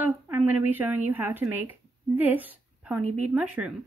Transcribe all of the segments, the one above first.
So I'm going to be showing you how to make this pony bead mushroom.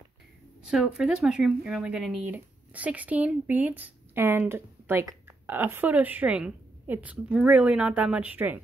So for this mushroom, you're only going to need 16 beads and like a foot of string. It's really not that much string.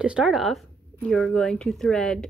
To start off, you're going to thread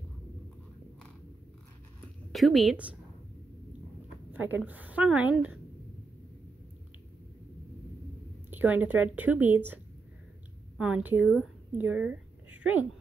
two beads. If I can find, you're going to thread two beads onto your string.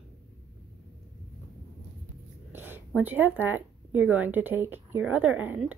Once you have that, you're going to take your other end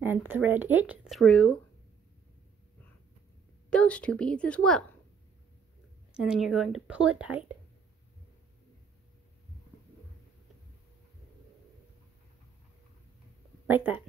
and thread it through those two beads as well. And then you're going to pull it tight. Like that.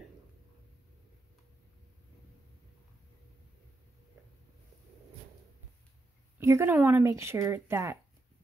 You're going to want to make sure that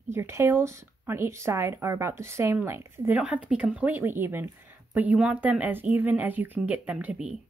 your tails on each side are about the same length. They don't have to be completely even, but you want them as even as you can get them to be.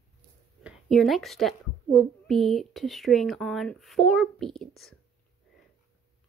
Your next step will be to string on four beads.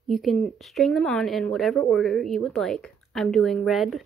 You can string them on in whatever order you would like. I'm doing red,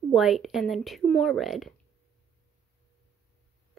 white, and then two more red.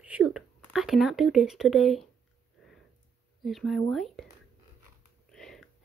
Shoot, I cannot do this today. There's my white.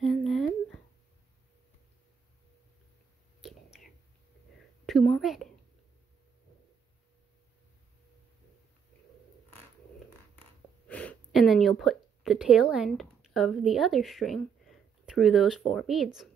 And then two more red. And then you'll put the tail end of the other string through those four beads.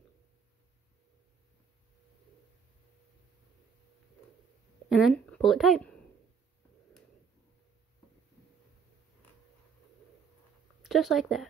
And then pull it tight. Just like that.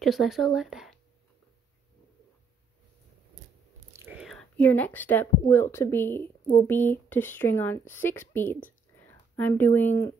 Just like so, like that. Your next step will to be will be to string on six beads. I'm doing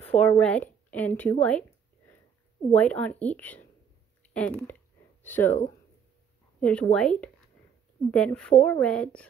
four red and two white, white on each end. So there's white, then four reds,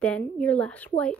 then your last white.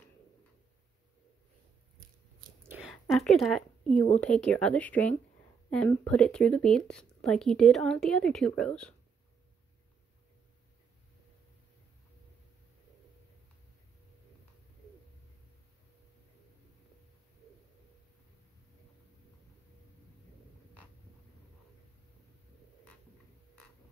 After that, you will take your other string and put it through the beads like you did on the other two rows.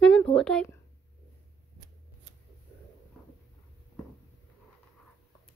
And then pull it tight.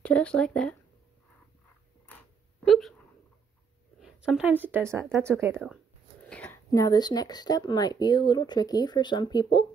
Just like that. Oops. Sometimes it does that. That's okay though. Now this next step might be a little tricky for some people.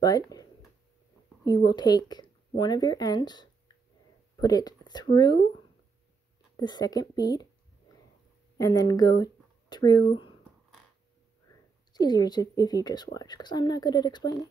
But you will take one of your ends, put it through the second bead, and then go through easier to, if you just watch because I'm not good at explaining.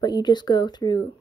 But you just go through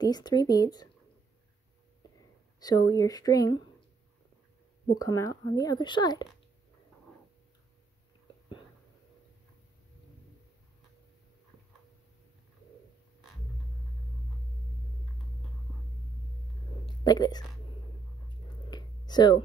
these three beads. So your string will come out on the other side. Like this. So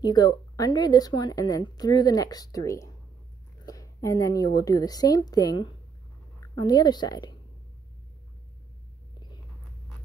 you go under this one and then through the next three and then you will do the same thing on the other side.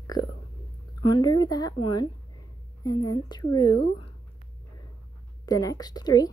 Go under that one and then through the next three.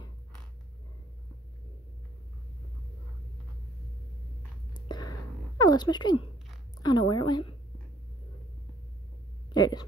I lost my string. I don't know where it went. There it is.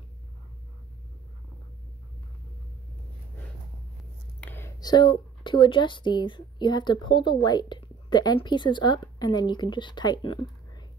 So to adjust these, you have to pull the white, the end pieces up, and then you can just tighten them.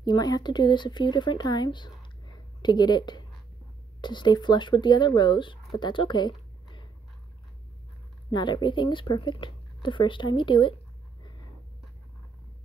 You might have to do this a few different times to get it to stay flush with the other rows, but that's okay. Not everything is perfect the first time you do it.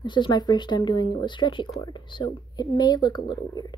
This is my first time doing it with stretchy cord, so it may look a little weird.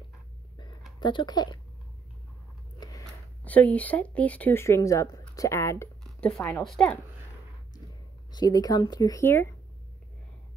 That's okay. So you set these two strings up to add the final stem. See, they come through here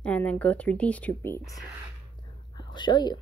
and then go through these two beads. I'll show you.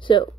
So,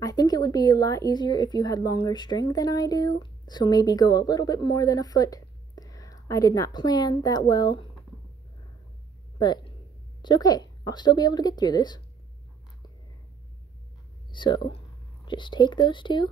I think it would be a lot easier if you had longer string than I do, so maybe go a little bit more than a foot. I did not plan that well, but it's okay. I'll still be able to get through this. So, just take those two,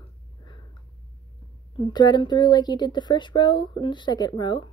and thread them through like you did the first row and the second row,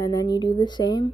and then you do the same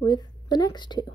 with the next two.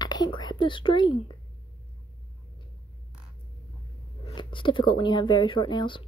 I can't grab the string. It's difficult when you have very short nails.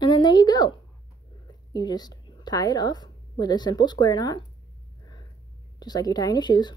And then there you go. You just tie it off with a simple square knot, just like you're tying your shoes.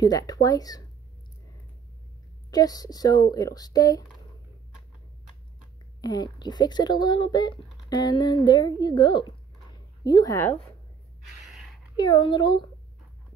Do that twice, just so it'll stay. And you fix it a little bit, and then there you go. You have your own little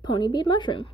pony bead mushroom.